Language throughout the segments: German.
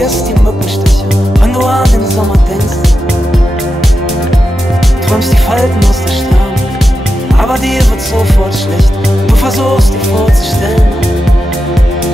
spürst die Mückenstiche, wenn du an den Sommer denkst. Träumst die Falten aus der Stirn, aber dir wird sofort schlecht. Du versuchst dir vorzustellen,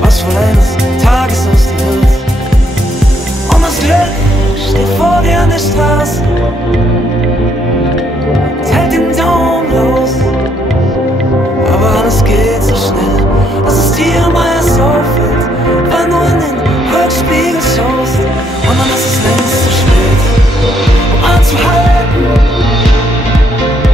was wohl eines Tages aus dir wird. Und das Glück steht vor dir an der Straße.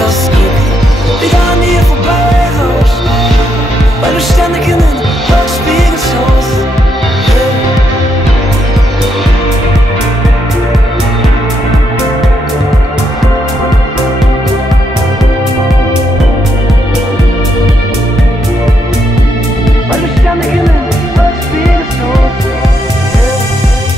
so sweet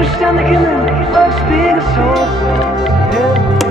vermişten de gelen aşk bir soğuk.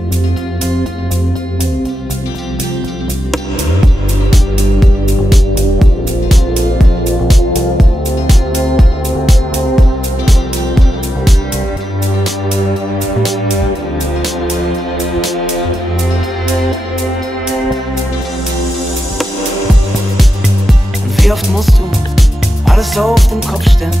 oft musst du alles so auf den Kopf stellen,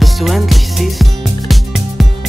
bis du endlich siehst,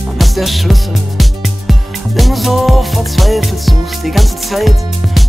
und das ist der Schlüssel, den du so verzweifelt suchst, die ganze Zeit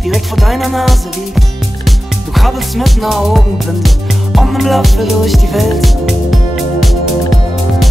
direkt vor deiner Nase liegt. Du krabbelst mit einer Augenbinde und einem Löffel durch die Welt,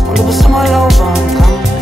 und du bist immer lauwarm dran.